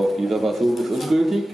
Auch dieser Versuch ist ungültig.